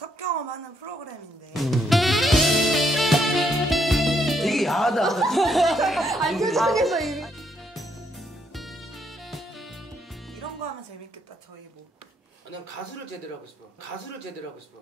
첫 경험하는 프로그램인데 되게 야하다. 안 솔직해서 이 이런 거 하면 재밌겠다. 저희 뭐난 가수를 제대로 하고 싶어. 가수를 제대로 하고 싶어.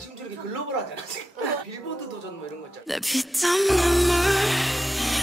지금 저렇게 글로벌하잖아 지금. 빌보드 도전 뭐 이런 거 있잖아. 내 피땀 눈물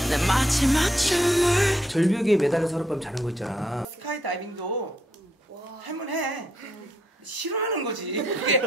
내 마지막 춤을 절벽에 매달려서 하룻밤 자는 거 있잖아. 스카이 다이빙도 하면 해. 싫어하는 거지. 이게,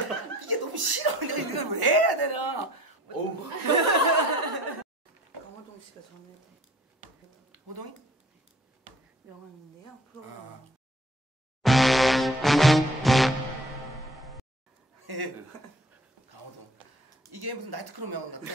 이게 너무 싫어. 내가 이걸 왜 해야 되나. 어우. 강호동 씨가 전에 호동이? 명언인데요. 프로그램. 아. 강호동. 이게 무슨 나이트클럽 명언 같아.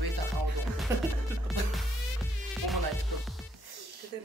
웨이터 강호동. 어머 나이트클럽.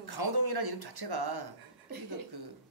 강호동이란 이름 자체가 이거 그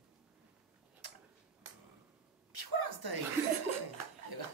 피곤한 스타일이에요. 네. 내가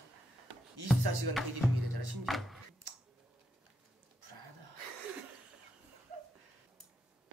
24시간 대기 중이래잖아 심지어. 불안하다.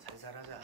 살살하자.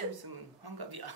좀 있으면 환갑이야.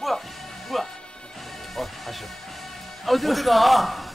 뭐야? 뭐야? 어, 다시요. 어디 가?